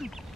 Mm-hmm.